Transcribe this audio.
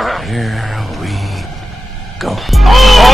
Here we go. Oh!